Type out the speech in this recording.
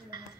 Gracias.